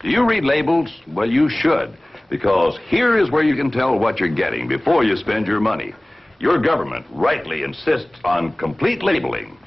Do you read labels? Well, you should, because here is where you can tell what you're getting before you spend your money. Your government rightly insists on complete labeling.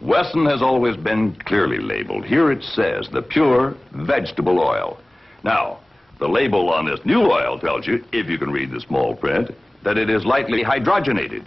Wesson has always been clearly labeled. Here it says the pure vegetable oil. Now, the label on this new oil tells you, if you can read the small print, that it is lightly hydrogenated.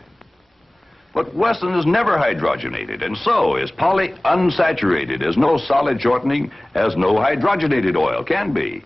But Wesson is never hydrogenated, and so is poly unsaturated, as no solid shortening, as no hydrogenated oil can be.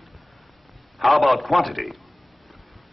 How about quantity?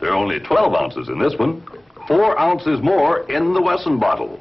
There are only 12 ounces in this one, four ounces more in the Wesson bottle.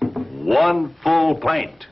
One full pint.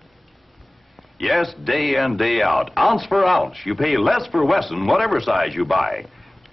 Yes, day in, day out, ounce for ounce. You pay less for Wesson, whatever size you buy.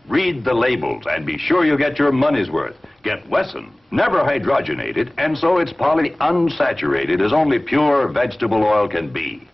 Read the labels and be sure you get your money's worth. Get Wesson, never hydrogenated, and so it's poly unsaturated as only pure vegetable oil can be.